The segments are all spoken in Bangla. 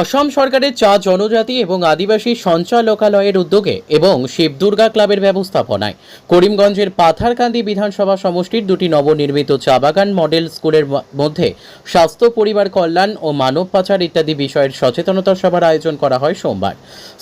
অসম সরকারের চা জনজাতি এবং আদিবাসী সঞ্চালকালয়ের উদ্যোগে এবং শিবদুর্গা ক্লাবের ব্যবস্থাপনায় করিমগঞ্জের পাথারকান্দি বিধানসভা সমষ্টির দুটি নবনির্মিত চা বাগান মডেল স্কুলের মধ্যে স্বাস্থ্য, পরিবার কল্যাণ ও মানব পাচার ইত্যাদি বিষয়ের সচেতনতা সভার আয়োজন করা হয় সোমবার।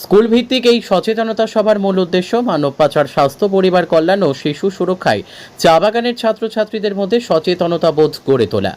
স্কুল ভিত্তিক এই সচেতনতা সভার মূল উদ্দেশ্য মানব পাচার, স্বাস্থ্য, পরিবার কল্যাণ ও শিশু সুরক্ষায় চা বাগানের ছাত্রছাত্রীদের মধ্যে সচেতনতা বোধ গড়ে তোলা।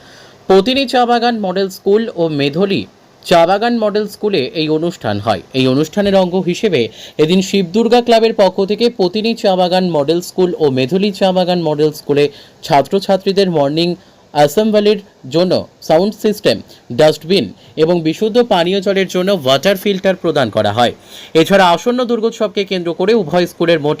পতিনী চা বাগান মডেল স্কুল ও মেধলি চা বাগান মডেল স্কুলে এই অনুষ্ঠান হয়। এই অনুষ্ঠানের অঙ্গ হিসেবে এদিন শিবদুর্গা ক্লাবের পক্ষ থেকে পতিনী চা বাগান মডেল স্কুল ও মেধুলি চা বাগান মডেল স্কুলে ছাত্রছাত্রীদের মর্নিং অ্যাসেম্বলির জন্য সাউন্ড সিস্টেম, ডাস্টবিন এবং বিশুদ্ধ পানীয় জলের জন্য ওয়াটার ফিল্টার প্রদান করা হয়। এছাড়া আসন্ন দুর্গোৎসবকে কেন্দ্র করে উভয় স্কুলের মোট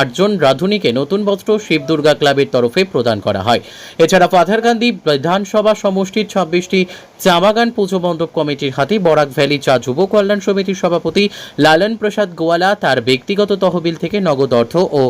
আটজন রাধুনীকে নতুন বস্ত্র শিবদুর্গা ক্লাবের তরফে প্রদান করা হয়। এছাড়া পাথারকান্দি বিধানসভা সমষ্টির ছাব্বিশটি চা বাগান পুজো মণ্ডপ কমিটির হাতে বরাক ভ্যালি চা যুব কল্যাণ সমিতির সভাপতি লালন প্রসাদ গোয়ালা তার ব্যক্তিগত তহবিল থেকে নগদ অর্থ ও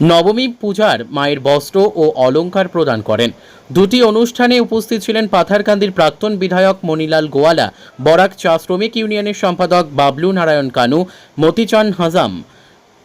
নবমী পূজার মায়ের বস্ত্র ও অলংকার প্রদান করেন। দুটি অনুষ্ঠানে উপস্থিত ছিলেন পাথারকান্দির প্রাক্তন বিধায়ক মনিলাল গোয়ালা, বরাক চা শ্রমিক ইউনিয়নের সম্পাদক বাবলু নারায়ণ কানু, মতিচান হাজাম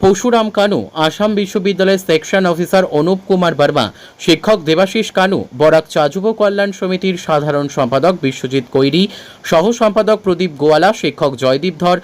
পশুরাম কানু, আসাম বিশ্ববিদ্যালয়ের সেকশন অফিসার অনুপ কুমার বর্মা, শিক্ষক দেবাশিস কানু, বরাক চা যুব কল্যাণ সমিতির সাধারণ সম্পাদক বিশ্বজিৎ কৈরি সহ সম্পাদক প্রদীপ গোয়ালা, শিক্ষক জয়দীপ ধর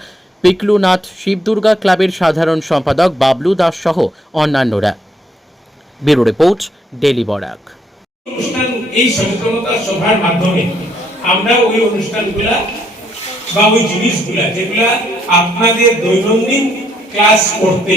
পিকলুনাথ শিবদুর্গা ক্লাবের সাধারণ সম্পাদক বাবলু দাস সহ অন্যান্যরা। Bureau report daily Barak. এই সচেতনতা সভার মাধ্যমে আমরা ওই অনুষ্ঠানগুলা বা ওই জিনিসগুলা যেগুলা আপনাদের দৈনন্দিন ক্লাস করতে,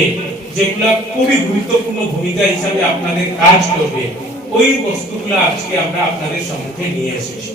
যেগুলা খুবই গুরুত্বপূর্ণ ভূমিকা হিসাবে আপনাদের কাজ করবে, ওই বস্তুগুলো আজকে আমরা আপনাদের সম্মুখে নিয়ে এসেছি।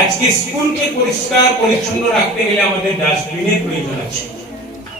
আজকে স্কুলকে পরিষ্কার, পরিচ্ছন্ন রাখতে গেলে আমাদের ডাস্টবিনের প্রয়োজন আছে।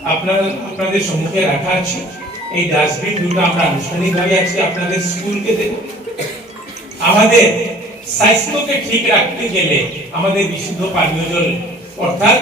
আপনার, আপনাদের সম্মুখে রাখা আছে। এই ডাস্টবিন দুটো আমরা আনুষ্ঠানিকভাবে আজকে আপনাদের স্কুলকে দেবো। আমাদের স্বাস্থ্যকে ঠিক রাখতে গেলে আমাদের বিশুদ্ধ পানীয় জল, অর্থাৎ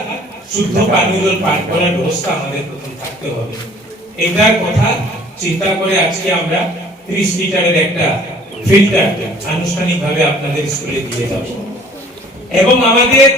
শুদ্ধ পানীয় জল পান করার ব্যবস্থা আমাদের প্রথম থাকতে হবে। এটার কথা চিন্তা করে আজকে আমরা ত্রিশ লিটারের একটা ফিল্টার আনুষ্ঠানিকভাবে আপনাদের স্কুলে দিয়ে যাব। এবং আমাদের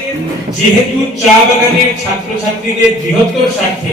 যেহেতু চা বাগানের ছাত্রছাত্রীদের বৃহত্তর স্বার্থে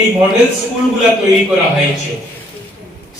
এই মডেল স্কুলগুলা তৈরি করা হয়েছে,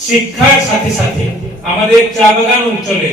শিক্ষার সাথে সাথে আমাদের চা বাগান অঞ্চলে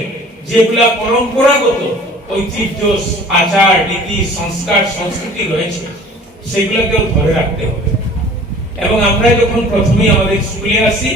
যেগুলা পরম্পরাগত ঐতিহ্য, আচার, রীতি, সংস্কার, সংস্কৃতি রয়েছে, সেগুলোকেও ধরে রাখতে হবে। এবং আমরা যখন প্রথমেই আমাদের স্কুলে আসি,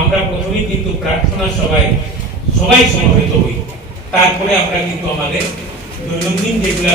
আমরা প্রথমেই কিন্তু প্রার্থনা সবাই সবাই সমবেত হই। তারপরে আমরা কিন্তু আমাদের দৈনন্দিন যেগুলা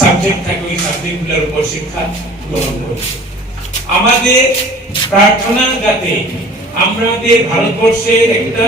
সাবজেক্ট থাকে, ওই সাবজেক্টগুলোর উপর শিক্ষা গ্রহণ করি। আমাদের প্রার্থনা যাতে আমাদের ভারতবর্ষের একটা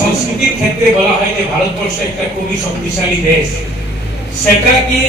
সংস্কৃতির ক্ষেত্রে বলা হয় যে ভারতবর্ষ একটা খুবই শক্তিশালী দেশ। সেটাকে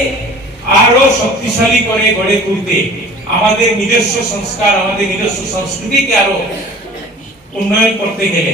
আরও শক্তিশালী করে গড়ে তুলতে আমাদের নিজস্ব সংস্কার, আমাদের নিজস্ব সংস্কৃতিকে আরও উন্নয়ন করতে গেলে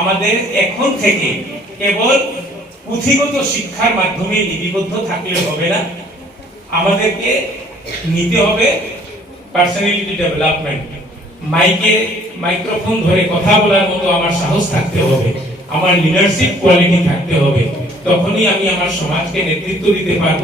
আমাদের এখন থেকে কেবল পুঁথিগত শিক্ষার মাধ্যমে লিপিবদ্ধ থাকলে হবে না। আমাদেরকে নিতে হবে পার্সোনালিটি ডেভেলপমেন্ট মাইকে, মাইক্রোফোন ধরে কথা বলার মতো আমার সাহস থাকতে হবে। আমার লিডারশিপ কোয়ালিটি থাকতে হবে। তখনই আমি আমার সমাজকে নেতৃত্ব দিতে পারব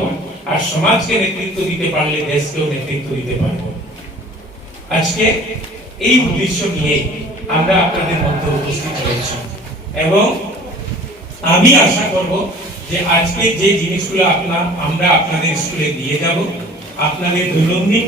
আর সমাজকে নেতৃত্ব দিতে পারলে দেশকেও নেতৃত্ব দিতে পারব। আজকে এই উদ্দেশ্য নিয়ে আমরা আপনাদের মধ্যে উপস্থিত হয়েছি এবং আমি আশা করব যে আজকে যে জিনিসগুলো আপনার, আমরা আপনাদের স্কুলে দিয়ে যাব, আপনাদের দৈনন্দিন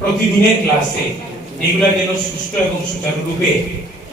প্রতিদিনের ক্লাসে এগুলা যেন সুস্থ এবং সুচারুরূপে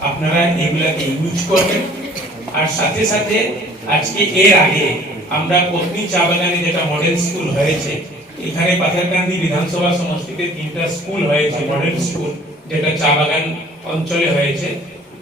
আপনারা এগুলাকে ইউজ করবেন। আর সাথে সাথে আজকে এর আগে আমরা পত্নী চা বাগানে যেটা মডেল স্কুল হয়েছে, এখানে পাথারকান্দি বিধানসভা সমষ্টিতে তিনটা স্কুল হয়েছে মডেল স্কুল যেটা চা বাগান অঞ্চলে হয়েছে।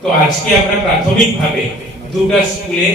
তো আজকে আমরা প্রাথমিকভাবে দুটা স্কুলে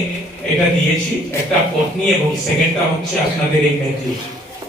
এটা দিয়েছি একটা পত্নী এবং সেকেন্ডটা হচ্ছে আপনাদের এই মেট্রিক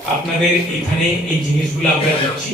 আপনাদের এখানে এই জিনিসগুলো আমরা দিচ্ছি।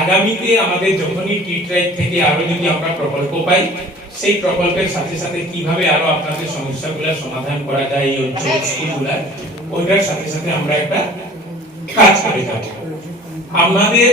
আগামীতে আমাদের যখনই টি ট্রাইব থেকে আরও যদি আমরা প্রকল্প পাই সেই প্রকল্পের সাথে সাথে কীভাবে আরও আপনাদের সমস্যাগুলো সমাধান করা যায় এই অঞ্চল স্কুলগুলার ওইটার সাথে সাথে আমরা একটা কাজ করে যাব। আমাদের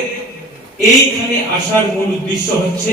এইখানে আসার মূল উদ্দেশ্য হচ্ছে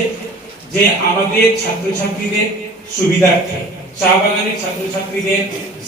যে আমাদের ছাত্রছাত্রীদের সুবিধার্থে চা বাগানের ছাত্রছাত্রীদের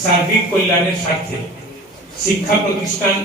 সার্বিক কল্যাণের স্বার্থে শিক্ষা প্রতিষ্ঠান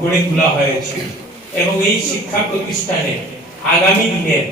গড়ে তোলা হয়েছে। এবং এই শিক্ষা প্রতিষ্ঠানে আগামী দিনের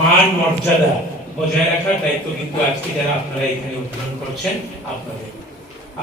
মান মর্যাদা বজায় রাখার দায়িত্ব কিন্তু আজকে যারা আপনারা এখানে অধ্যয়ন করছেন, আপনাদের।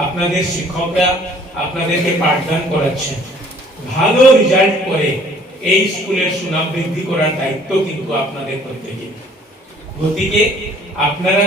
আপনাদের শিক্ষকরা আপনাদেরকে পাঠদান করাচ্ছেন। ভালো রেজাল্ট করে এই স্কুলের সুনাম বৃদ্ধি করার দায়িত্ব কিন্তু আপনাদের প্রত্যেকের। গতিকে আপনারা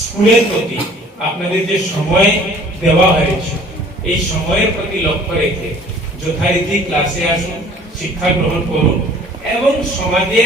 স্কুলের প্রতি আপনাদের যে সময় দেওয়া হয়েছে এই সময়ের প্রতি লক্ষ্য রেখে যথারীতি ক্লাসে আসুন শিক্ষা গ্রহণ করুন এবং সমাজে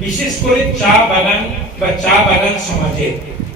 বিশেষ করে চা বাগান বা চা বাগান সমাজে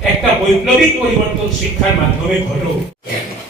একটা বৈপ্লবিক পরিবর্তন শিক্ষার মাধ্যমে ঘটুক।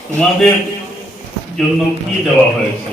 তোমাদের জন্য কি দেওয়া হয়েছে?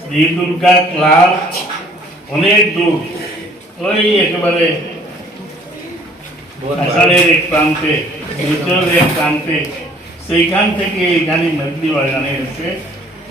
শ্রী দুর্গা ক্লাস অনেক দূর ওই একেবারে আষাঢ়ের এক প্রান্তে। ভিতরের এক প্রান্তে সেইখান থেকে এখানে মেদিনী বাগানে এসে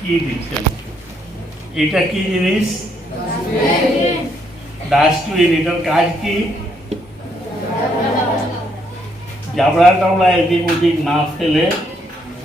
কি দিচ্ছেন? এটা কি জিনিস? ডাস্টবিন এটার কাজ কি? জাবড়া টাবড়া এদিক ওদিক না ফেলে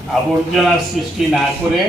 আবর্জনার সৃষ্টি না করে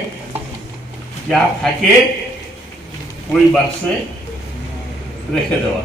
যা থাকে ওই বাক্সে রেখে দেওয়া।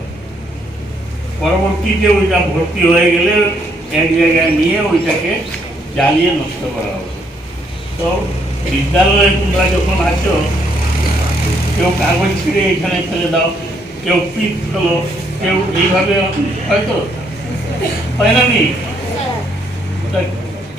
পরবর্তীতে ওইটা ভর্তি হয়ে গেলে এক জায়গায় নিয়ে ওইটাকে জ্বালিয়ে নষ্ট করা হবে। তো বিদ্যালয়ে তোমরা যখন আছো, কেউ কাগজ ছিঁড়ে এখানে ফেলে দাও, কেউ পিঠ ফেলো, কেউ এইভাবে হয়তো? হয় না নি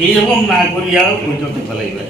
এইরকম না করিয়া ওইটাতে ফেলাইবে।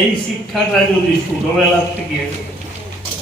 এই শিক্ষাটা যদি ছোটবেলা থেকে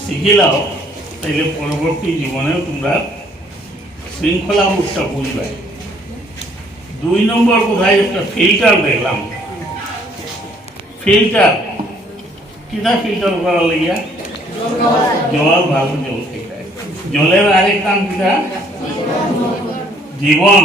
শিখে নাও তাহলে পরবর্তী জীবনেও তোমরা শৃঙ্খলা বোধটা বুঝবে। দুই নম্বর কোথায়? একটা ফিল্টার দেখলাম। ফিল্টার কিনা ফিল্টার করার লাগিয়া? জল, ভালো জল জলের আরেক নাম কিনা? জীবন।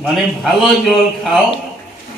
মানে ভালো জল খাও,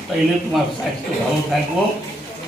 তাইলে তোমার স্বাস্থ্য ভালো থাকব,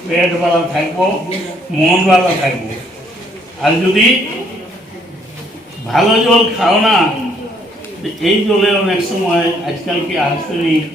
পেট ভালো থাকব, মন ভালো থাকব। আর যদি ভালো জল খাও না এই জলে অনেক সময় আজকাল কি আর্সেনিক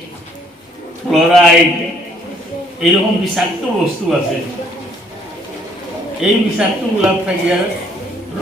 ফ্লোরাইড এইরকম বিষাক্ত বস্তু আছে। এই বিষাক্ত বিষাক্তগুলা থেকে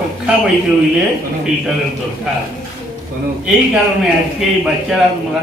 রক্ষা পাইতে হইলে ফিল্টারের দরকার। এই কারণে আজকে এই বাচ্চারা তোমরা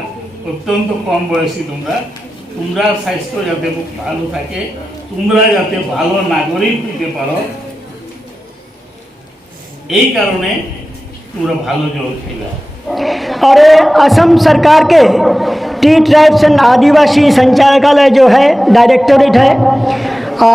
অত্যন্ত কম বয়সী তোমরা তোমরা স্বাস্থ্য যাতে খুব ভালো থাকে তোমরা যাতে ভালো নাগরিক হইতে পারো। এই কারণে তোমরা ভালো জল খেলা और असम सरकार के टी ट्राइब्स एंड आदिवासी संचालकालय जो है डायरेक्टोरेट है आ,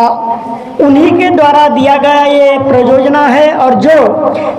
उन्हीं के द्वारा दिया गया ये प्रयोजना है और जो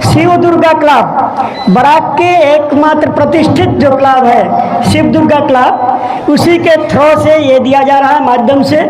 शिव दुर्गा क्लब बराक के एकमात्र प्रतिष्ठित जो क्लब है शिव दुर्गा क्लब उसी के थ्रो से ये दिया जा रहा है माध्यम से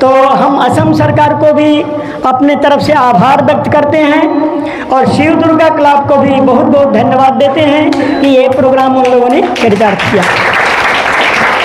तो हम असम सरकार को भी अपने तरफ से आभार व्यक्त करते हैं और शिव दुर्गा क्लब को भी बहुत बहुत धन्यवाद देते हैं कि ये प्रोग्राम उन लोगों ने निर्धारित किया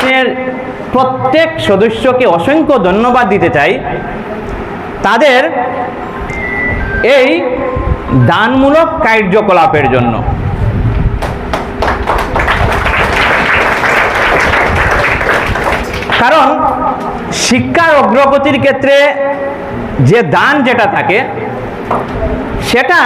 এর প্রত্যেক সদস্যকে অসংখ্য ধন্যবাদ দিতে চাই তাদের এই দানমূলক কার্যকলাপের জন্য কারণ শিক্ষার অগ্রগতির ক্ষেত্রে যে দান যেটা থাকে, সেটা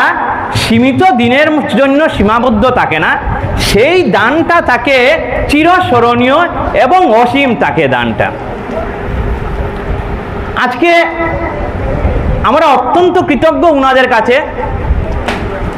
সীমিত দিনের জন্য সীমাবদ্ধ থাকে না। সেই দানটা থাকে চিরস্মরণীয় এবং অসীম থাকে দানটা। আজকে আমরা অত্যন্ত কৃতজ্ঞ উনাদের কাছে,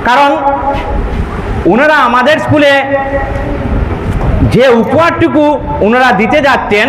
কারণ ওনারা আমাদের স্কুলে যে উপহারটুকু ওনারা দিতে যাচ্ছেন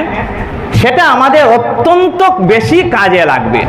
সেটা আমাদের অত্যন্ত বেশি কাজে লাগবে।